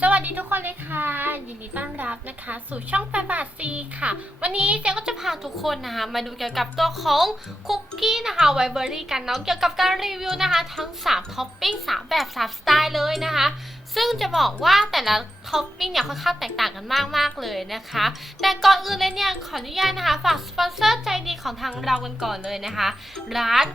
สวัสดีทุกคนเลยค่ะ ยินดีต้อนรับนะคะ สู่ช่องแปบาทซีค่ะ วันนี้เจ๊ก็จะพาทุกคนนะคะ มาดูเกี่ยวกับตัวของคุกกี้ นะคะไวเบอรี่กันเนาะเกี่ยวกับการรีวิวนะคะ ทั้ง 3ท็อปปิ้ง3แบบ3สไตล์เลยนะคะ ซึ่งจะบอกว่าแต่ละท็อปปิ้งเนี่ยค่อนข้างแตกต่างกันมากมากเลยนะคะ แต่ก่อนอื่นเลยเนี่ยขออนุญาตนะคะฝากสปอนเซอร์ใจดีของทางเรากันก่อนเลยนะคะ ร้าน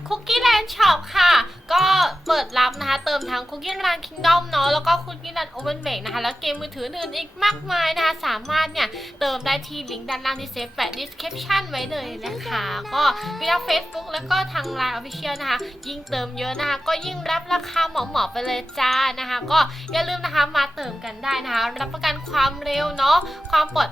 Cookie Land Shop ค่ะ ก็เปิดรับนะคะ เติมทั้ง Cookie Land Kingdom เนาะแล้วก็ Cookie Land Open Bake นะคะแล้วเกมมือถืออื่นอีกมากมายนะคะ สามารถเนี่ยเติมได้ที่ลิงก์ด้านล่างที่เซฟแปะ description ไว้เลยนะคะ ก็มีทั้ง Facebook แล้วก็ทาง Line Official นะคะ ยิ่งเติมเยอะนะคะ ก็ยิ่งรับราคาเหมาะๆไปเลยจ้านะคะ ก็อย่าลืมนะคะมาเติมกันได้นะคะ รับประกันความเร็วเนาะความปลอด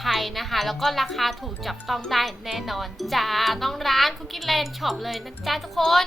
ภัยนะคะ แล้วก็ราคาถูกจับต้องได้แน่นอนจ้าต้องร้าน Cookie Land Shop เลยนะจ้าทุกคน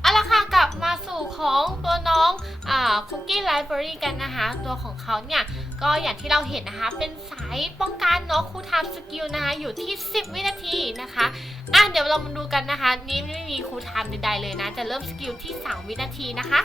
เอาละค่ะกลับมาสู่ของตัวน้องอ่า Cookie Library กันนะคะ ตัวของเขาเนี่ยก็อย่างที่เราเห็นนะคะ เป็นสายป้องกันเนาะคูลไทม์สกิลนะคะอยู่ที่ 10 วินาทีนะคะอะเดี๋ยวเรามาดูกันนะคะ นี่ไม่มีคูลไทม์ใดๆเลยนะ จะเริ่มสกิลที่ 3 วินาทีนะคะ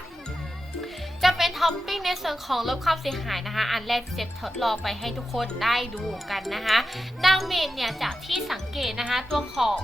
จะเป็นท็อปปิ้งในส่วนของลดความเสียหายนะคะ อันแรกที่จะทดลองไปให้ทุกคนได้ดูกันนะคะดาเมจเนี่ยจากที่สังเกตนะคะ ตัวของ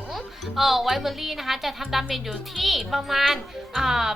เอ่อไวเบอรี่นะคะ จะทำดาเมจอยู่ที่ประมาณอ่า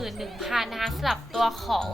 81,000นะคะสำหรับตัวของ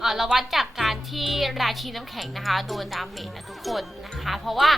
เอ่อราวัดจากการที่ราชีน้ำแข็งนะคะ โดนดาเมจนะทุกคนนะคะ เพราะว่า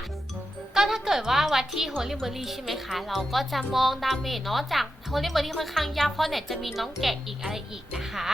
ก็ถ้าเกิดว่าวัดที่ Holy Berry ใช่ไหมคะ เราก็จะมองดาเมจเนาะจาก Holy Berry ค่อนข้างยากเพราะเนี่ยจะมีน้องแกะอีกอะไรอีกนะคะ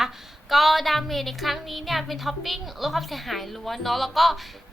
ก็ดาเมจในครั้งนี้เนี่ยเป็นท็อปปิ้งลดความเสียหายล้วนเนาะแล้วก็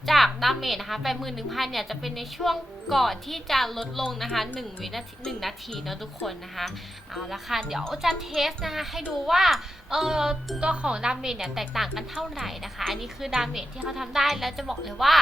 จากดาเมจนะคะแปดหมื่นหนึ่งพันเนี่ยจะเป็นในช่วงก่อนที่จะลดลงนะคะ1วินาที1นาทีเนาะทุกคนนะคะเอาละค่ะเดี๋ยวจะเทสนะคะให้ดูว่าเออตัวของดาเมจเนี่ยแตกต่างกันเท่าไหร่นะคะ อันนี้คือดาเมจที่เขาทำได้แล้วจะบอกเลยว่า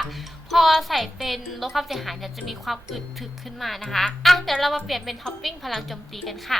พอใส่เป็นลดความเสียหายเนี่ยจะมีความอึดถึกขึ้นมานะคะอะเดี๋ยวเรามาเปลี่ยนเป็นท็อปปิ้งพลังโจมตีกันค่ะ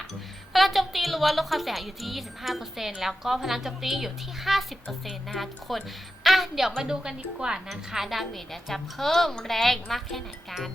พลังโจมตีล้วนลดความเสียหายอยู่ที่ 25%แล้วก็พลังโจมตีอยู่ที่ 50%นะคะทุกคน อะเดี๋ยวมาดูกันดีกว่านะคะ ดาเมจจะเพิ่มแรงมากแค่ไหนกัน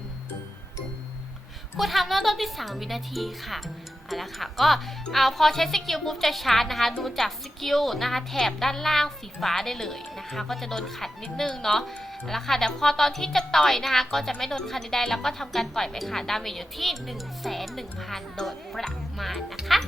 ครูทำเริ่มต้นที่ 3 วินาทีค่ะเอาละค่ะก็เอาพอใช้สกิลปุ๊บจะชาร์จนะคะ ดูจากสกิลนะคะแถบด้านล่างสีฟ้าได้เลยนะคะ ก็จะโดนขัดนิดนึงเนาะเอาละค่ะแต่พอตอนที่จะต่อยนะคะ ก็จะไม่โดนขัดใดๆแล้วก็ทำการต่อยไปค่ะดาเมจอยู่ที่ 1 1 0 0 0โดยประมาณนะคะ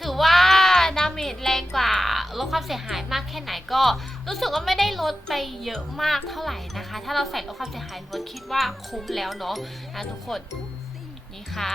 ถือว่าดาเมจแรงกว่าลดความเสียหายมากแค่ไหนก็ รู้สึกว่าไม่ได้ลดไปเยอะมากเท่าไหร่นะคะ ถ้าเราใส่ลดความเสียหายลดคิดว่าคุ้มแล้วเนาะนะทุกคนนี่ค่ะ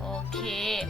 โอ เค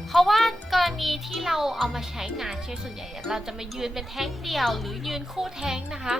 เพราะว่ากรณีที่เราเอามาใช้งานใช่ส่วนใหญ่ เราจะมายืนเป็นแท้งเดียว หรือยืนคู่แท้งนะคะ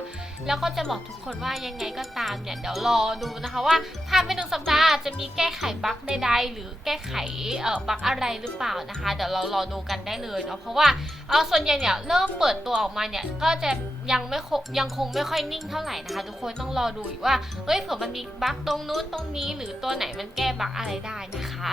แล้วก็จะบอกทุกคนว่ายังไงก็ตามเนี่ยเดี๋ยวรอดูนะคะว่าผ่านไปหนึ่งสัปดาห์จะมีแก้ไขบั๊กใดๆหรือแก้ไขเอ่อบั๊กอะไรหรือเปล่านะคะ เดี๋ยวเรารอดูกันได้เลยเนาะเพราะว่าเออส่วนใหญ่เนี่ยเริ่มเปิดตัวออกมาเนี่ยก็จะยังไม่คยังคงไม่ค่อยนิ่งเท่าไหร่นะคะ ทุกคนต้องรอดูอีกว่าเฮ้ยเผื่อมันมีบั๊กตรงนู้นตรงนี้ หรือตัวไหนมันแก้บั๊กอะไรได้นะคะ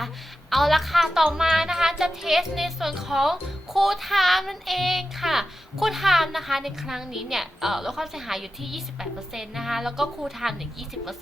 เอาละค่ะต่อมานะคะจะเทสในส่วนของคูลไทม์นั่นเองค่ะคูลไทม์นะคะในครั้งนี้เนี่ยเอ่อลดความเสียหายอยู่ที่ 28%นะคะแล้วก็คูลไทม์เนี่ย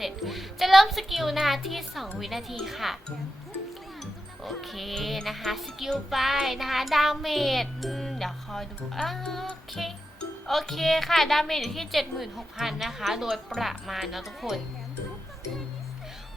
20%จะเริ่มสกิลนะคะที่ 2 วินาทีค่ะโอเคนะคะสกิลไปนะคะดาเมจเดี๋ยวคอยดูโอเคโอเคค่ะดาเมจอยู่ที่ 76,000นะคะ โดยประมาณนะทุกคน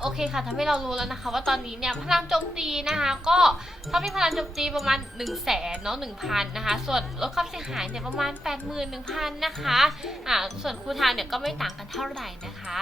โอเคค่ะทำให้เรารู้แล้วนะคะ ว่าตอนนี้เนี่ยพลังโจมตีนะคะ ก็เขามีพลังโจมตีประมาณ 1 0 0 0 0แสนเนาะ1,000นะคะ ส่วนลดความเสียหายเนี่ยประมาณ 81,000นะคะอ่าส่วนคูทางเนี่ยก็ไม่ต่างกันเท่าไหร่นะคะ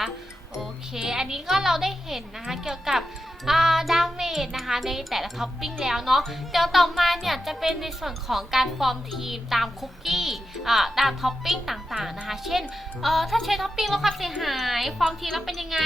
โอเค อันนี้ก็เราได้เห็นนะคะเกี่ยวกับอ่าดาเม จนะคะ ในแต่ละท็อปปิ้งแล้วเนาะเดี๋ยวต่อมาเนี่ยจะเป็นในส่วนของการฟอร์มทีมตามคุกกี้ตามท็อปปิ้งต่างๆนะคะ เช่นเอ่อถ้าใช้ท็อปปิ้งลดความเสียหาย ฟอร์มทีมแล้วเป็นยังไง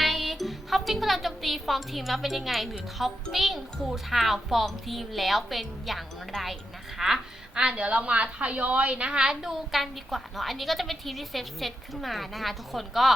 ท็อปปิ้งพลังโจมตีฟอร์มทีมแล้วเป็นยังไง หรือท็อปปิ้งคูลทม์ฟอร์มทีมแล้วเป็นอย่างไรนะคะอะเดี๋ยวเรามาทยอยนะคะ ดูกันดีกว่าเนาะอันนี้ก็จะเป็นทีมที่เซฟเซตขึ้นมานะคะ ทุกคนก็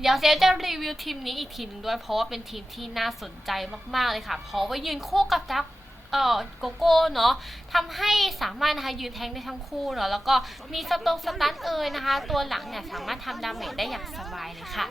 เดี๋ยวเซฟจะรีวิวทีมนี้อีกทีนึงด้วยเพราะว่าเป็นทีมที่น่าสนใจมากๆเลยค่ะเพราะว่ายืนคู่กับดักเอ่อโกโก้เนาะทำให้สามารถนะคะยืนแทงได้ทั้งคู่เนาะแล้วก็มีสตรงสตันเอยนะคะ ตัวหลังเนี่ยสามารถทำดาเมจได้อย่างสบายเลยค่ะ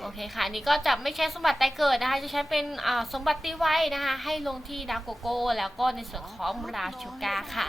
โอเคค่ะอันนี้ก็จะไม่ใช่สมบัติไตเกิดนะคะ จะใช้เป็นอ่าสมบัติตีไว้นะคะ ให้ลงที่ดาโกโก้ แล้วก็ในส่วนของราชูกาค่ะ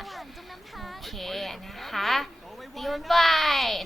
โอเคนะคะ ตีมันไป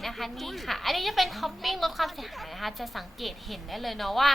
นะคะนี่ค่ะ อันนี้จะเป็นท็อปปิ้งลดความเสียหายนะคะ จะสังเกตเห็นได้เลยเนาะว่า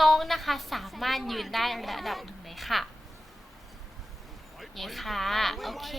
น้องนะคะสามารถยืนได้ระดับหนึ่งเลยค่ะนี่ค่ะโอเค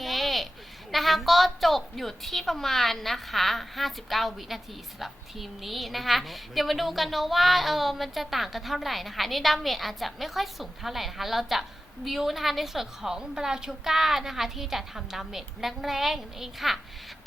นะคะก็จบอยู่ที่ประมาณนะคะ 59 วินาทีสำหรับทีมนี้นะคะ เดี๋ยวมาดูกันเนาะว่าเออมันจะต่างกันเท่าไหร่นะคะ นี่ดาเมจอาจจะไม่ค่อยสูงเท่าไหร่นะคะ เราจะ บิวนะคะในส่วนของบราชูก้านะคะที่จะทำดาเมจแรงๆนั่นเองค่ะ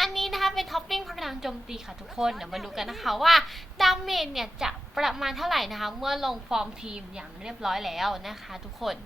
อันนี้นะคะเป็นท็อปปิ้งพลังโจมตีค่ะทุกคนเดี๋ยวมาดูกันนะคะว่าดาเมจเนี่ยจะประมาณเท่าไหร่นะคะ เมื่อลงฟอร์มทีมอย่างเรียบร้อยแล้วนะคะทุกคน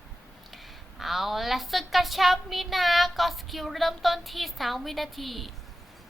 เอาละศึกกระชับมินาก็สกิลเริ่มต้นที่3วินาที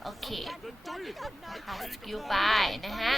โอเคค่ะสกิลไปนะฮะ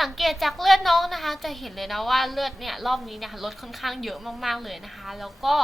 สังเกตจากเลือดน้องนะคะ จะเห็นเลยนะว่าเลือดเนี่ยรอบนี้เนี่ยลดค่อนข้างเยอะมากๆเลยนะคะ แล้วก็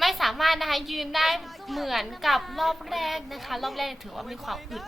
ไม่สามารถนะคะยืนได้เหมือนกับรอบแรกนะคะ รอบแรกถือว่ามีความอึด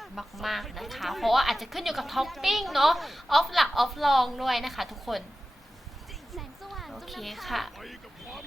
มากๆนะคะ เพราะว่าอาจจะขึ้นอยู่กับท็อปปิ้งเนาะออฟหลักออฟลองด้วยนะคะทุกคนโอเคค่ะ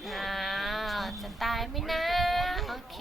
อ้าจะตายไหมนะ โอเค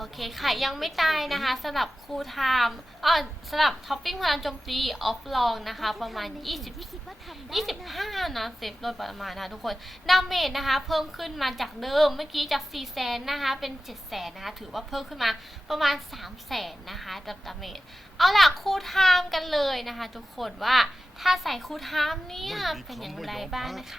โอเคค่ะ ยังไม่ตายนะคะสำหรับครูไทม์อ่าสำหรับท็อปปิ้งพลังโจมตีออฟลองนะคะ ประมาณ 20 25 นะเซฟโดยประมาณนะทุกคน ดาเมจนะคะ เพิ่มขึ้นมาจากเดิมเมื่อกี้จาก 4 แสนนะคะ เป็น 7 แสนนะคะ ถือว่าเพิ่มขึ้นมาประมาณ 3 แสนนะคะกับดาเมจเอาล่ะครูไทม์กันเลยนะคะ ทุกคนว่าถ้าใส่ครูไทม์เนี่ยเป็นอย่างไรบ้างนะค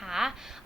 ะ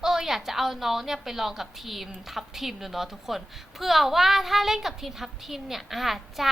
เอออยากจะเอาน้องเนี่ยไปลองกับทีมทัพทีมดูเนาะทุกคนเผื่อว่าถ้าเล่นกับทีมทัพทีมเนี่ยอาจจะ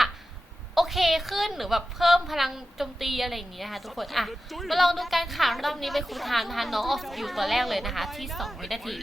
โอเคขึ้นหรือแบบเพิ่มพลังโจมตีอะไรอย่างนี้นะคะทุกคนอะมาลองดูการข่าวรอบนี้เป็นครูไทม์นะคะน้องออกสกิลตัวแรกเลยนะคะ ที่ 2 วินาที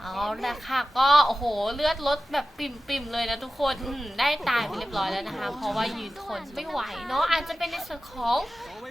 เอาละค่ะก็โอ้โหเลือดลดแบบปิ่มๆเลยนะทุกคนอืได้ตายไปเรียบร้อยแล้วนะคะ เพราะว่ายืนทนไม่ไหวเนาะอาจจะเป็นในส่วนของ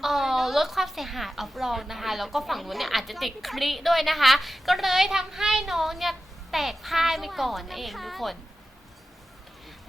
เอ่อลดความเสียหายออฟรองนะคะ แล้วก็ฝั่งนู้นเนี่ยอาจจะติดคริด้วยนะคะ ก็เลยทำให้น้องเนี่ยแตกพ่ายไปก่อนนั่นเองทุกคน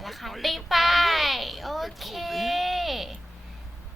นะคะตีไปโอเค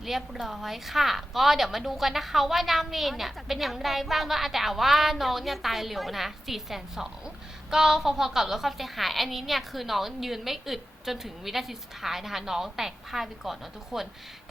เรียบร้อยค่ะ ก็เดี๋ยวมาดูกันนะคะว่าดาเมจเนี่ยเป็นอย่างไรบ้างเนาะแต่ว่าน้องเนี่ยตายเร็วนะ4 2 0 0 0ก็พอๆกับลดความเสียหายอันนี้เนี่ยคือน้องยืนไม่อึด จนถึงวินาทีสุดท้ายนะคะ น้องแตกพ่ายไปก่อนเนาะทุกคน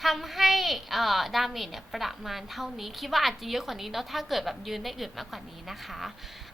ทำให้ดาเมจเนี่ยประมาณเท่านี้ คิดว่าอาจจะเยอะกว่านี้เนาะถ้าเกิดแบบยืนได้อึดมากกว่านี้นะคะ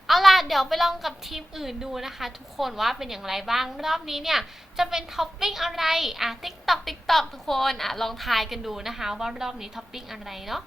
เอาล่ะเดี๋ยวไปลองกับทีมอื่นดูนะคะ ทุกคนว่าเป็นอย่างไรบ้างรอบนี้เนี่ยจะเป็นท็อปปิ้งอะไรอะติ๊กตอกติ๊กตอกทุกคนอะลองทายกันดูนะคะว่ารอบนี้ท็อปปิ้งอะไรเนาะ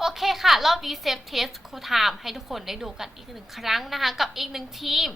โอเคค่ะ รอบนี้เซฟเทสครูไทม์ให้ทุกคนได้ดูกันอีกหนึ่งครั้งนะคะ กับอีกหนึ่งทีม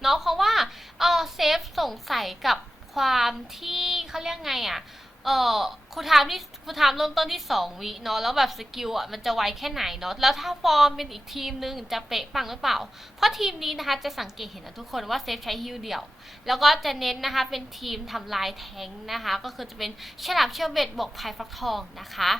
เนาะเพราะว่าเออเซฟสงสัยกับความที่เขาเรียกไงอะเออครูไทม์ที่ครูไทม์เริ่มต้นที่2วิเนาะแล้วแบบสกิลอะมันจะไวแค่ไหนเนาะแล้วถ้าฟอร์มเป็นอีกทีมหนึงจะเป๊ะปังหรือเปล่า เพราะทีมนี้นะคะจะสังเกตเห็นนะทุกคนว่าเซฟใช้ฮิวเดี่ยว แล้วก็จะเน้นนะคะเป็นทีมทำลายแทงนะคะ ก็คือจะเป็นฉลามเชอร์เบตบวกพายฟักทองนะคะ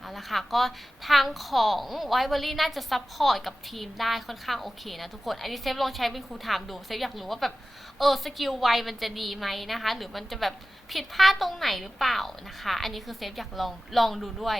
เอาละค่ะ ก็ทางของไวเบอรี่น่าจะซัพพอร์ตกับทีมได้ค่อนข้างโอเคนะทุกคน อันนี้เซฟลองใช้เป็นครูไทม์ดู เซฟอยากรู้ว่าแบบ เออ สกิลไวมันจะดีไหมนะคะ หรือมันจะแบบผิดพลาดตรงไหนหรือเปล่านะคะ อันนี้คือเซฟอยากลอง ลองดูด้วย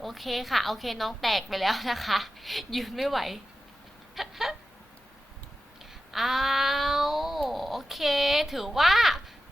โอเคค่ะ โอเคน้องแตกไปแล้วนะคะ ยืนไม่ไหวอ้าวโอเค ถือว่า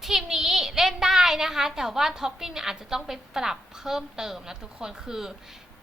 ทีมนี้เล่นได้นะคะ แต่ว่าท็อปปิ้งเนี่ยอาจจะต้องไปปรับเพิ่มเติมนะทุกคนคือ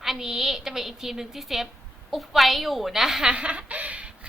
อันนี้จะเป็นอีกทีมหนึ่งที่เซฟอุบไว้อยู่นะคะ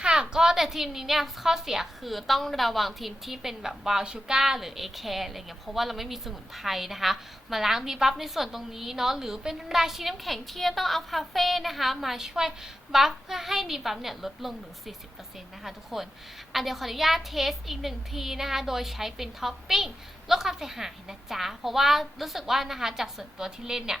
ค่ะก็แต่ทีมนี้เนี่ยข้อเสียคือต้องระวังทีมที่เป็นแบบวาลชูก้าหรือเอแคร์อะไรเงี้ยเพราะว่าเราไม่มีสมุนไพรนะคะ มาล้างดีบัฟในส่วนตรงนี้เนาะหรือเป็นราชีน้ำแข็งที่จะต้องเอาคาเฟ่นะคะ มาช่วยบัฟเพื่อให้ดีบัฟเนี่ยลดลงถึง 40%นะคะทุกคนอะเดี๋ยวขออนุญาตเทสอีกหนึ่งทีนะคะ โดยใช้เป็นท็อปปิ้งลดความเสียหายนะจ๊ะเพราะว่ารู้สึกว่านะคะจากส่วนตัวที่เล่นเนี่ย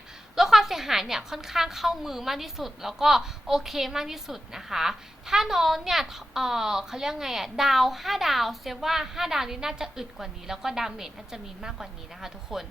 ลดความเสียหายเนี่ยค่อนข้างเข้ามือมากที่สุด แล้วก็โอเคมากที่สุดนะคะ ถ้าน้องเนี่ยเออเขาเรียกไงอะดาว5ดาวเซฟว่า5ดาวนี้น่าจะอึดกว่านี้ แล้วก็ดาเมจน่าจะมีมากกว่านี้นะคะทุกคน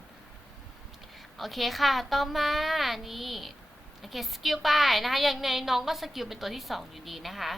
โอเคค่ะ ต่อมานี่โอเคสกิลไปนะคะอย่างในน้องก็สกิลเป็นตัวที่สองอยู่ดีนะคะ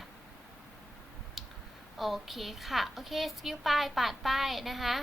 โอเคค่ะ โอเคสกิลป้ายปาดป้ายนะคะ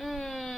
อื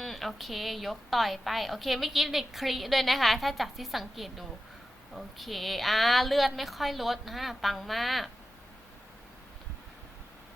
มโอเค ยกต่อยไปโอเคเมื่อกี้เด็กครีด้วยนะคะ ถ้าจากที่สังเกตดู โอเค อ่า เลือดไม่ค่อยลดนะปังมาก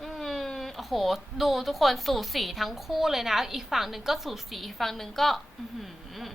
อืมโอ้โห ดูทุกคนสูสีทั้งคู่เลยนะ อีกฝั่งหนึ่งก็สูสีอีกฝั่งหนึ่งก็ อือหือ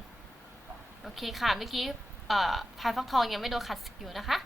โอเคค่ะ เมื่อกี้เอ่อพายฟักทองยังไม่โดนขัดสกิลนะคะ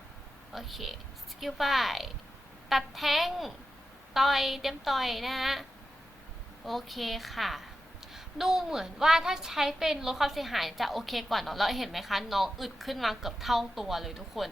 โอเค สกิลไปตัดแท่ง ต่อยเต็มต่อยนะฮะ โอเคค่ะ ดูเหมือนว่าถ้าใช้เป็นลดความเสียหายจะโอเคกว่าเนาะแล้วเห็นไหมคะ น้องอึดขึ้นมาเกือบเท่าตัวเลยทุกคน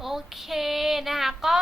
โอเคนะคะ ก็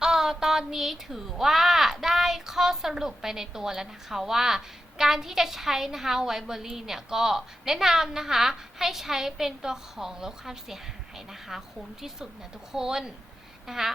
เอ่อตอนนี้ถือว่าได้ข้อสรุปไปในตัวแล้วนะคะว่า การที่จะใช้นะคะไวเบอรี่เนี่ยก็แนะนำนะคะ ให้ใช้เป็นตัวของลดความเสียหายนะคะ คุ้มที่สุดนะทุกคนนะคะ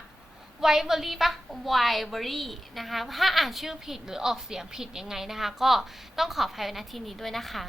ไวเบอรี่ปะไวเบอรี่นะคะ ถ้าอ่านชื่อผิดหรือออกเสียงผิดยังไงนะคะ ก็ต้องขออภัยในที่นี้ด้วยนะคะ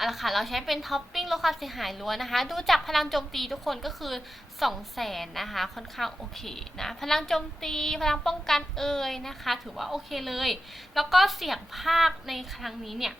เอาละค่ะ เราใช้เป็นท็อปปิ้งลดความเสียหายล้วนนะคะ ดูจากพลังโจมตีทุกคนก็คือ2 0 0แสนนะคะ ค่อนข้างโอเคนะ พลังโจมตี พลังป้องกันเอ่ยนะคะ ถือว่าโอเคเลย แล้วก็เสียงภาคในครั้งนี้เนี่ย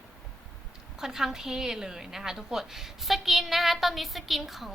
ค่อนข้างเท่เลยนะคะทุกคนสกินนะคะตอนนี้สกินของ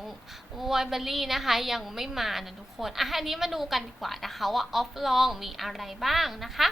วอยเบอรี่นะคะยังไม่มานะทุกคนอะอันนี้มาดูกันดีกว่านะคะว่าออฟลองมีอะไรบ้างนะคะ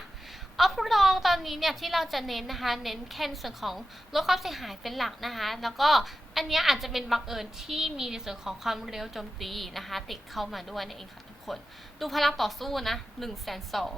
ออฟรองตอนนี้เนี่ยที่เราจะเน้นนะคะ เน้นแค่ในส่วนของลดความเสียหายเป็นหลักนะคะ แล้วก็อันนี้อาจจะเป็นบังเอิญที่มีในส่วนของความเร็วโจมตีนะคะ ติดเข้ามาด้วยนั่นเองค่ะทุกคน ดูพลังต่อสู้นะหนึ่งแสนสอง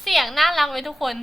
เสียงน่ารักไว้ทุกคน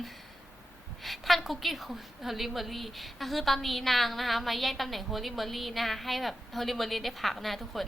ท่านคุกกี้โฮลิเบอรี่คือตอนนี้นางนะคะ มาแย่งตำแหน่งโฮลิเบอรี่นะคะให้แบบโฮลิเบอรี่ได้พักนะทุกคน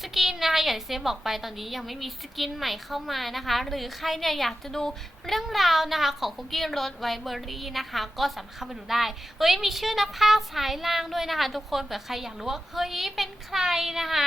สกินนะคะอย่างที่เซฟบอกไปตอนนี้ยังไม่มีสกินใหม่เข้ามานะคะ หรือใครเนี่ยอยากจะดูเรื่องราวนะคะของคุกกี้รสไวเบอรี่นะคะ ก็สามารถเข้าไปดูได้ เฮ้ยมีชื่อนักพากย์ซ้ายล่างด้วยนะคะ ทุกคนเผื่อใครอยากรู้ว่าเฮ้ยเป็นใครนะคะ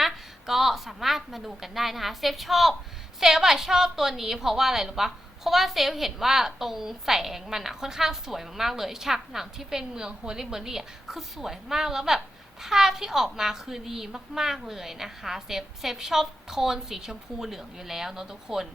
ก็สามารถมาดูกันได้นะคะ เซฟชอบเซฟอะชอบตัวนี้เพราะว่าอะไรรู้ปะ ราะว่าเซฟเห็นว่าตรงแสงมันอะค่อนข้างสวยมากๆเลยฉากหลังที่เป็นเมืองโฮลิเบอรี่อะคือสวยมากแล้วแบบภาพที่ออกมาคือดีมากๆเลยนะคะเซฟเซฟชอบโทนสีชมพูเหลืองอยู่แล้วเนาะทุกคน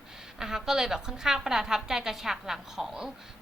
นะคะก็เลยแบบค่อนข้างประทับใจกับฉากหลังของ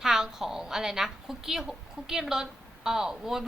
ทางของอะไรนะคุกกี้คุกกี้รสอ๋อโวย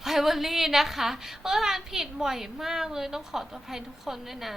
ไวเบอรี่นะคะเอออ่านผิดบ่อยมากเลยต้องขอตัวภัยทุกคนด้วยนะ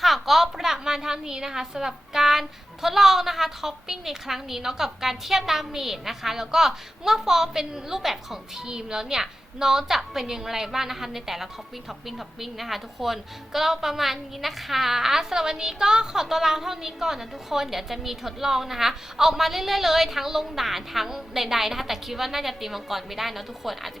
ค่ะก็ประมาณเท่านี้นะคะสำหรับการ ทดลองนะคะท็อปปิ้งในครั้งนี้เนาะกับการเทียบดาเมจนะคะ แล้วก็เมื่อฟอร์มเป็นรูปแบบของทีมแล้วเนี่ยน้องจะเป็นอย่างไรบ้างนะคะ ในแต่ละท็อปปิ้งท็อปปิ้งท็อปปิ้งนะคะทุกคนก็ประมาณนี้นะคะสำหรับวันนี้ก็ขอตัวลาเท่านี้ก่อนนะทุกคนเดี๋ยวจะมีทดลองนะคะ ออกมาเรื่อยๆเลย ทั้งลงด่านทั้งใด ๆนะคะ แต่คิดว่าน่าจะตีมังกรไม่ได้นะทุกคนอาจจะ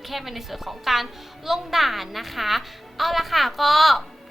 แค่เป็นในส่วนของการลงด่านนะคะ เอาละค่ะก็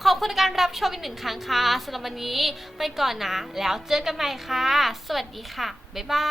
ขอบคุณในการรับชมอีกหนึ่งครั้งค่ะสำหรับวันนี้ไปก่อนนะ แล้วเจอกันใหม่ค่ะ สวัสดีค่ะ บ๊ายบา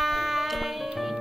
ย